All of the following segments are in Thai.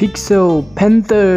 Pixel Panther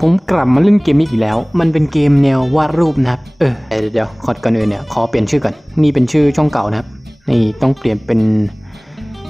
ผมกลับมาเล่นเกมนี้อีกแล้ว มันเป็นเกมแนววาดรูปนะครับ เออเดี๋ยวเดี๋ยวขอก่อนอื่นเนี่ย ขอเปลี่ยนชื่อก่อน นี่เป็นชื่อช่องเก่านะครับ นี่ต้องเปลี่ยนเป็น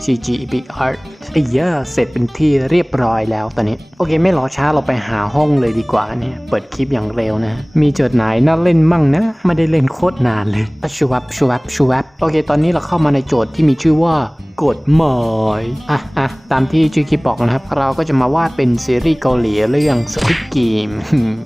CG Epic Art ไอ้เยอะเสร็จเป็นที่เรียบร้อยแล้วตอนนี้ โอเคไม่รอช้าเราไปหาห้องเลยดีกว่าเนี่ยเปิดคลิปอย่างเร็วนะ มีโจทย์ไหนน่าเล่นมั่งนะ ไม่ได้เล่นโคตรนานเลยชูวับชูวับชูวับโอเค ตอนนี้เราเข้ามาในโจทย์ที่มีชื่อว่ากฎหมายอะอะตามที่ชื่อคลิปบอกนะครับ เราก็จะมาวาดเป็นซีรีส์เกาหลีเรื่อง Squid Game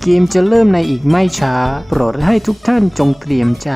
เกมจะเริ่มในอีกไม่ช้า โปรดให้ทุกท่านจงเตรียมใจ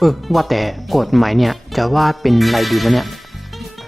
เออว่าแต่กฎหมายเนี่ยจะวาดเป็นอะไรดีวะเนี่ย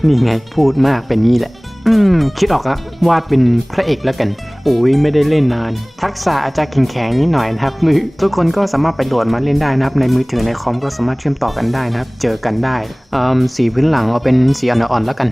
นี่ไงพูดมากเป็นงี้แหละ อืม คิดออกอะวาดเป็นพระเอกแล้วกันโอ้ยไม่ได้เล่นนาน ทักษะอาจจะแข็งๆนิดหน่อยนะครับมือทุกคนก็สามารถไปโหลดมาเล่นได้นะครับ ในมือถือในคอมก็สามารถเชื่อมต่อกันได้นะครับ เจอกันได้อืมสีพื้นหลังเอาเป็นสีอ่อนๆแล้วกัน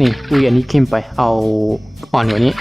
นี่อุ้ยอันนี้เข้มไปเอาอ่อนกว่านี้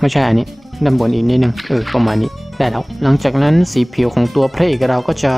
ไม่ใช่อันนี้ด้านบนอีกนิดนึงเออประมาณนี้ได้แล้วหลังจากนั้นสีผิวของตัวพระเอกเราก็จะ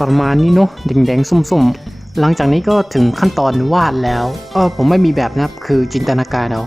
ประมาณนี้เนาะแดงๆส้มๆ หลังจากนี้ก็ถึงขั้นตอนวาดแล้วเออผมไม่มีแบบนะครับ คือจินตนาการเอา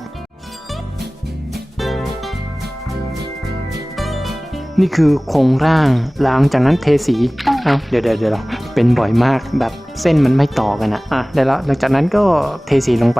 นี่คือโครงร่าง หลังจากนั้นเทสี เอ้า เดี๋ยวเดี๋ยวเดี๋ยวเป็นบ่อยมากแบบเส้นมันไม่ต่อกันอะอะ ได้แล้ว หลังจากนั้นก็เทสีลงไป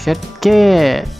เช็ดเก้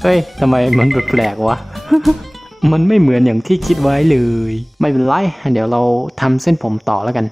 เฮ้ยทำไมมันแปลกวะ มันไม่เหมือนอย่างที่คิดไว้เลย ไม่เป็นไร เดี๋ยวเราทำเส้นผมต่อแล้วกัน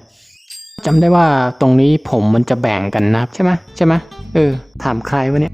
จำได้ว่าตรงนี้ผมมันจะแบ่งกันนะครับใช่ไหมใช่ไหมเออ ถามใครวะเนี่ย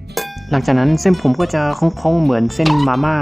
หลังจากนั้นเส้นผมก็จะโค้งๆเหมือนเส้นมาม่า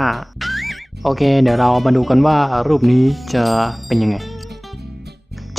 โอเค เดี๋ยวเรามาดูกันว่ารูปนี้จะเป็นยังไง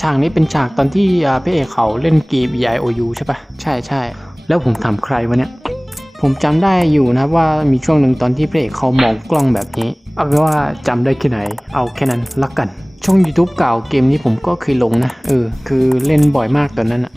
ฉากนี้เป็นฉากตอนที่พระเอกเขาเล่นเกม E I O U ใช่ปะใช่ใช่ แล้วผมถามใครวะเนี่ย ผมจำได้อยู่นะครับว่ามีช่วงหนึ่งตอนที่พระเอกเขามองกล้องแบบนี้ เอาเป็นว่าจำได้แค่ไหน เอาแค่นั้นละกัน ช่อง YouTube เก่าเกมนี้ผมก็เคยลงนะ เออ คือเล่นบ่อยมากตอนนั้นอะ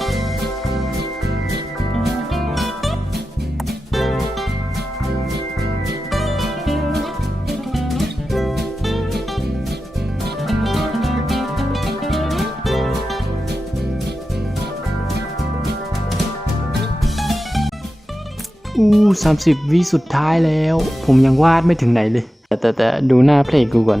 อู้สามสิบวิสุดท้ายแล้ว ผมยังวาดไม่ถึงไหนเลย แต่แต่แต่ดูหน้าเพลงกูก่อน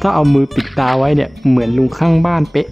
ถ้าเอามือปิดตาไว้เนี่ย เหมือนลุงข้างบ้านเป๊ะ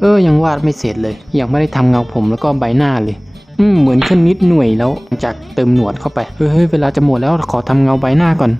เออ ยังวาดไม่เสร็จเลย ยังไม่ได้ทำเงาผมแล้วก็ใบหน้าเลย อืมเหมือนขึ้นนิดหน่วยแล้วจากเติมหนวดเข้าไป เฮ้ยเวลาจะหมดแล้วขอทำเงาใบหน้าก่อน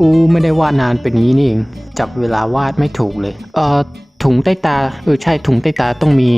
อูไม่ได้วาดนานเป็นนี้นี่เองจับเวลาวาดไม่ถูกเลย เอ่อถุงใต้ตาเออใช่ถุงใต้ตาต้องมี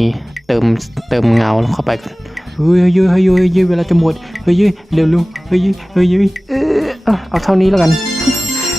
เติมเติมเงาเข้าไปก่อน เฮ้ยเฮ้ยเฮ้ยเฮ้ยเฮ้ยเวลาจะหมดเฮ้ยเร็วเร็วเฮ้ยเฮ้ยเฮ้ยเออเอาเอาเท่านี้แล้วกัน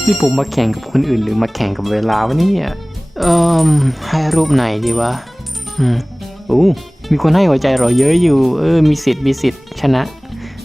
นี่ผมมาแข่งกับคนอื่นหรือมาแข่งกับเวลาวะเนี่ยเอ่อให้รูปไหนดีวะอืมโอ้มีคนให้หัวใจเราเยอะอยู่ เออ มีสิทธิ์มีสิทธิ์ชนะ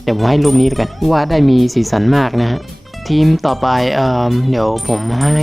เดี๋ยวผมให้รูปนี้แล้วกัน ว่าได้มีสีสันมากนะฮะ ทีมต่อไปเอ่อเดี๋ยวผมให้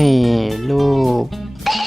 รูป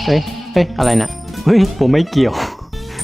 เฮ้ยเฮ้ยอะไรนะเฮ้ย ผมไม่เกี่ยว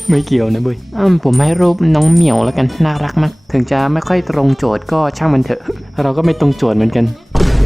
ไม่เกี่ยวนะเว้ยอืมผมให้รูปน้องเหมียวแล้วกันน่ารักมาก ถึงจะไม่ค่อยตรงโจทย์ก็ช่างมันเถอะ เราก็ไม่ตรงโจทย์เหมือนกัน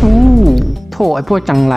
อู้โถไอพวกจังไร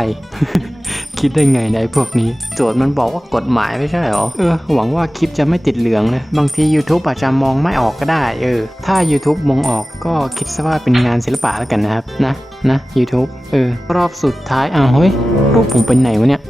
คิดได้ไงเนยไอ้พวกนี้ โจทย์มันบอกว่ากฎหมายไม่ใช่หรอ เออ หวังว่าคลิปจะไม่ติดเหลืองนะ บางที YouTube อาจจะมองไม่ออกก็ได้ เออ ถ้า YouTube มองออกก็คิดซะว่าเป็นงานศิลปะแล้วกันนะครับ นะนะ YouTube เออ รอบสุดท้ายอ้าวเฮ้ยรูปผมเป็นไหนวะเนี่ย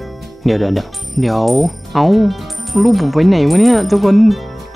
เดี๋ยวเดี๋ยวเดี๋ยวเดี๋ยว เอา รูปผมไปไหนวะเนี่ยทุกคน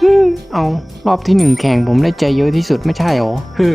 ฮึ่มเอารอบที่หนึ่งแข่งผมได้ใจเยอะที่สุดไม่ใช่หรอเฮ้อ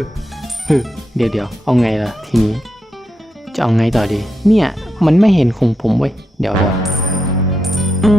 เฮ้อเดี๋ยวเดี๋ยวเอาไงล่ะทีนี้ จะเอาไงต่อดี เนี่ย มันไม่เห็นของผมเว้ยเดี๋ยวเดี๋ยวอื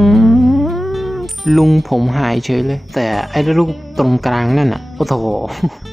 มลุงผมหายเฉยเลย แต่ไอ้รูปตรงกลางนั่นอะโอ้โห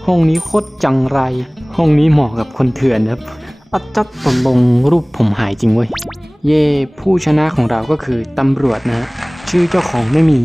ห้องนี้โคตรจังไร ห้องนี้เหมาะกับคนเถื่อนครับอัดจัดตกลงรูปผมหายจริงเว้ยเย่ผู้ชนะของเราก็คือตำรวจนะ ชื่อเจ้าของไม่มี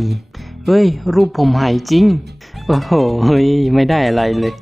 เฮ้ย รูปผมหายจริง โอ้โหเฮ้ยไม่ได้อะไรเลย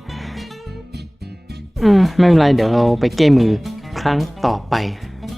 อืม ไม่เป็นไร เดี๋ยวเราไปแก้มือครั้งต่อไป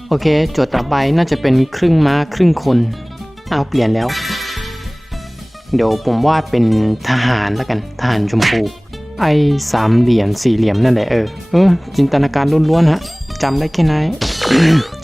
โอเคโจทย์ต่อไปน่าจะเป็นครึ่งม้าครึ่งคน เอาเปลี่ยนแล้ว เดี๋ยวผมวาดเป็นทหารแล้วกันทหารชมพูไอ้สามเหลี่ยมสี่เหลี่ยมนั่นแหละเออเออจินตนาการล้วนๆฮะจำได้แค่ไหน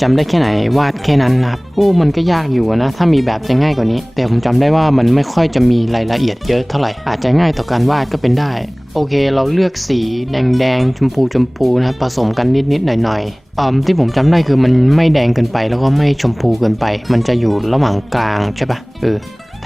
จำได้แค่ไหนวาดแค่นั้นนะครับโอ้มันก็ยากอยู่นะ ถ้ามีแบบจะง่ายกว่านี้ แต่ผมจำได้ว่ามันไม่ค่อยจะมีรายละเอียดเยอะเท่าไหร่ อาจจะง่ายต่อการวาดก็เป็นได้ โอเค เราเลือกสีแดงแดงชมพูชมพูนะครับผสมกันนิดนิดๆหน่อยหน่อยๆอมที่ผมจำได้คือมันไม่แดงเกินไปแล้วก็ไม่ชมพูเกินไป มันจะอยู่ระหว่างกลางใช่ปะเออ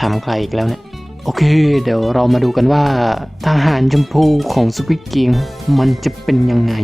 ทำใครอีกแล้วเนี่ยโอเค เดี๋ยวเรามาดูกันว่าทหารชมพูของส u วิ d เกมมันจะเป็นยังไง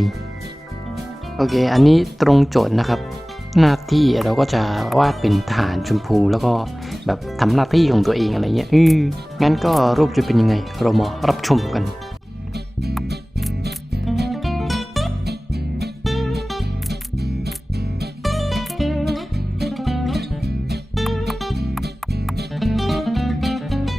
โอเค อันนี้ตรงโจทย์นะครับ หน้าที่เราก็จะวาดเป็นทหารชมพู แล้วก็แบบทำหน้าที่ของตัวเองอะไรเงี้ยอืองั้นก็รูปจะเป็นยังไง เรามารับชมกัน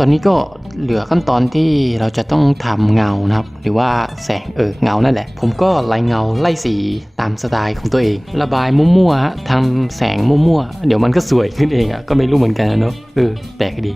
ตอนนี้ก็ เหลือขั้นตอนที่เราจะต้องทำเงานะครับ หรือว่าแสงเออเงานั่นแหละ ผมก็ไล่เงาไล่สีตามสไตล์ของตัวเอง ระบายมั่วๆฮะทำแสงมั่วๆเดี๋ยวมันก็สวยขึ้นเองอะ่ะก็ไม่รู้เหมือนกันนะเนาะเออแปลกดี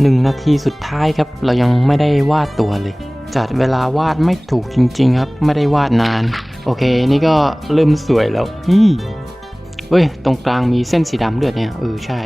หนึ่งนาทีสุดท้ายครับ เรายังไม่ได้วาดตัวเลย จัดเวลาวาดไม่ถูกจริง ๆ ครับ ไม่ได้วาดนาน โอเค นี่ก็เริ่มสวยแล้วนี่เว้ย ตรงกลางมีเส้นสีดำด้วยเนี่ย เออ ใช่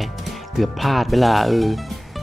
เกือบพลาดเวลาเออ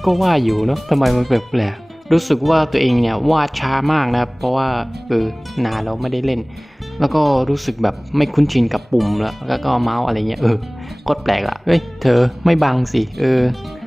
ก็ว่าอยู่เนาะทำไมมันแปลกๆรู้สึกว่าตัวเองเนี่ยวาดช้ามากนะครับ เพราะว่าเออนานแล้วไม่ได้เล่น แล้วก็รู้สึกแบบไม่คุ้นชินกับปุ่มแล้ว แล้วก็เมาส์อะไรเงี้ย เออโคตรแปลกอะเฮ้ย เธอไม่บังสิ เออ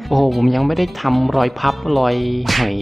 โอ้โหผมยังไม่ได้ทำรอยพับรอยหอย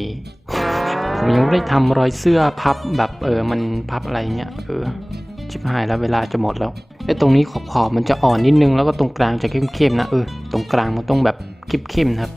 ผมยังไม่ได้ทำรอยเสื้อพับแบบเออมันพับอะไรเงี้ยเออชิบหายแล้วเวลาจะหมดแล้วไอ้ตรงนี้ขอบขอบมันจะอ่อนนิดนึงแล้วก็ตรงกลางจะเข้มๆนะเออตรงกลางมันต้องแบบเข้มๆครับ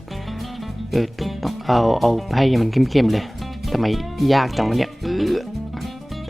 เออต้องต้องเอาเอาให้มันเข้มๆเลยทำไมยากจังวะเนี่ยเออ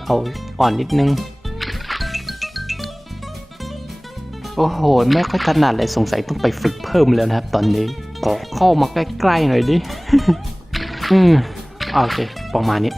เอาอ่อนนิดนึงโอ้โห ไม่ค่อยถนัดเลยสงสัยต้องไปฝึกเพิ่มแล้วนะครับตอนนี้ ขอเข้ามาใกล้ๆหน่อยดิ อืมโอเค ประมาณนี้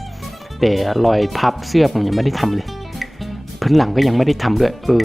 แต่รอยพับเสื้อผมยังไม่ได้ทำเลย พื้นหลังก็ยังไม่ได้ทำด้วย เออ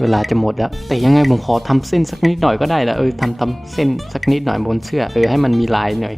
เวลาจะหมดแล้ว แต่ยังไงผมขอทำเส้นสักนิดหน่อยก็ได้ละเออทำทำเส้นสักนิดหน่อยบนเสื้อ เออ ให้มันมีลายหน่อย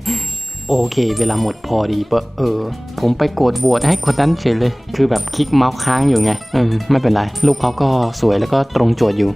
โอเค เวลาหมดพอดีปะเออ ผมไปกดบวชให้คนนั้นเฉยเลย คือแบบคลิกเมาส์ค้างอยู่ไง อืม ไม่เป็นไร รูปเขาก็สวยแล้วก็ตรงโจทย์อยู่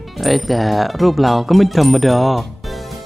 แต่รูปเราก็ไม่ธรรมดา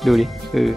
ดูดิ เออ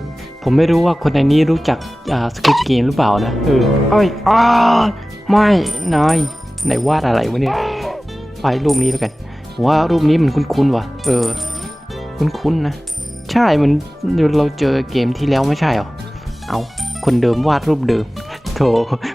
ผมไม่รู้ว่าคนในนี้รู้จักอ่าสคริปเกมหรือเปล่านะเออเอ้ยอ้าไม่นายไหนวาดอะไรวะเนี่ยไปรูปนี้แล้วกันผมว่ารูปนี้มันคุ้นๆว่ะ เออ คุ้นๆนะ ใช่มันเราเจอเกมที่แล้วไม่ใช่หรอเอาคนเดิมวาดรูปเดิมโถ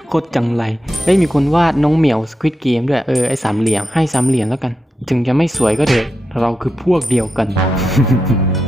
โคตรจังไรได้มีคนวาดน้องเหมียวสควิตเกมด้วยเออไอสามเหลี่ยมให้สามเหลี่ยมแล้วกัน ถึงจะไม่สวยก็เถอะ เราคือพวกเดียวกัน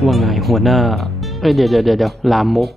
ว่าไงหัวหน้า เอ้ยเดี๋ยวเดี๋ยวเดี๋ยวเดี๋ยวลามก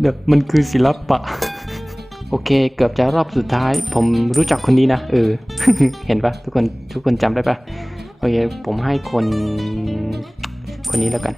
เดี๋ยวมันคือศิลปะ โอเค เกือบจะรอบสุดท้าย ผมรู้จักคนนี้นะ เออ เห็นปะทุกคนทุกคนจำได้ปะโอเค ผมให้คน คนนี้แล้วกัน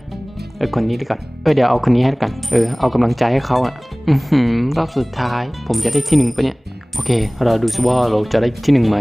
เออคนนี้ดีก่อนเออเดี๋ยวเอาคนนี้ให้แล้วกัน เออเอากำลังใจให้เขาอะ อือหือรอบสุดท้าย ผมจะได้ที่หนึ่งปะเนี่ย โอเค เราดูซิว่าเราจะได้ที่หนึ่งไหม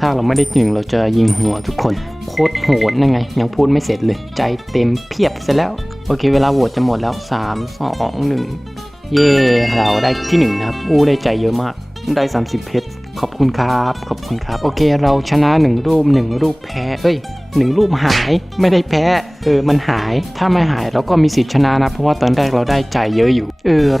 ถ้าเราไม่ได้ที่หนึ่งเราจะยิงหัวทุกคน โคตรโหดนั่นไง ยังพูดไม่เสร็จเลย ใจเต็มเพียบเสร็จแล้ว โอเค เวลาโหวตจะหมดแล้ว 3 2 1 เย่เราได้ที่หนึ่งนะครับ อู้ได้ใจเยอะมาก ได้ 30 เพชร ขอบคุณครับ ขอบคุณครับ โอเค เราชนะหนึ่งรูปหนึ่งรูปแพ้ เอ้ย หนึ่งรูปหายไม่ได้แพ้เออมันหายถ้าไม่หายเราก็มีสิทธิ์ชนะนะ เพราะว่าตอนแรกเราได้ใจเยอะอยู่ เออ เ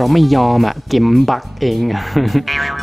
ราไม่ยอมอะเกมบักเอง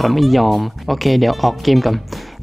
เราไม่ยอม โอเค เดี๋ยวออกเกมก่อน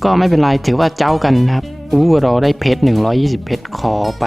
ก็ไม่เป็นไรถือว่าเจ้ากันนะครับอู้เราได้เพชร120 เพชรขอไป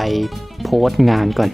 โพสต์งานก่อน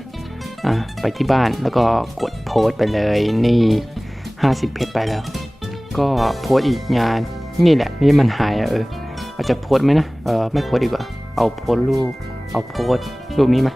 อะไปที่บ้านแล้วก็กดโพสต์ไปเลยนี่ 50 เพชรไปแล้ว ก็โพสต์อีกงานนี่แหละนี่มันหายอเออเอาจะโพสต์ไหมนะเออไม่โพสต์ดีกว่า เอาโพสรูป เอาโพสรูปนี้ไหม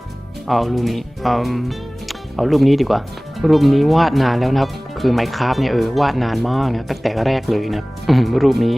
เอารูปนี้เอาเอารูปนี้ดีกว่า รูปนี้วาดนานแล้วนะครับ คือไมค r a f t เนี่ยเออวาดนานมากนะตั้งแต่แรกเลยนะรูปนี้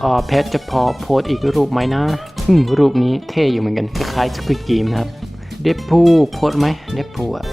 เออเพชจะพอโพสอีกรูปไหมนะมรูปนี้เท่อยู่เหมือนกันคล้ายๆสควิดเกมนะครับ เดฟพูโพสไหมเดฟพูอะ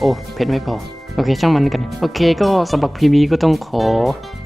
โอ้เพชรไม่พอ โอเคช่างมันกัน โอเคก็สำหรับคลิปนี้ก็ต้องขอ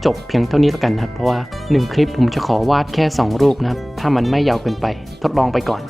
จบเพียงเท่านี้แล้วกันนะครับ เพราะว่า 1 คลิปผมจะขอวาดแค่ 2 รูปนะครับ ถ้ามันไม่ยาวเกินไป ทดลองไปก่อน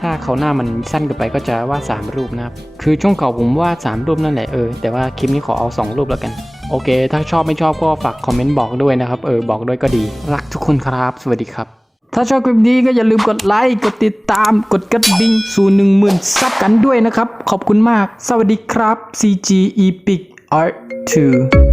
ถ้าเขาหน้ามันสั้นเกินไปก็จะวาด3รูปนะครับ คือช่วงเก่าผมวาด3รูปนั่นแหละเออแต่ว่าคลิปนี้ขอเอา 2 รูปแล้วกัน โอเค ถ้าชอบไม่ชอบก็ฝากคอมเมนต์บอกด้วยนะครับเออบอกด้วยก็ดี รักทุกคนครับ สวัสดีครับ ถ้าชอบคลิปนี้ก็อย่าลืมกดไลค์ กดติดตาม กดกระดิ่งสู่หนึ่งหมื่นซับกันด้วยนะครับ ขอบคุณมาก สวัสดีครับ CG Epic Art 2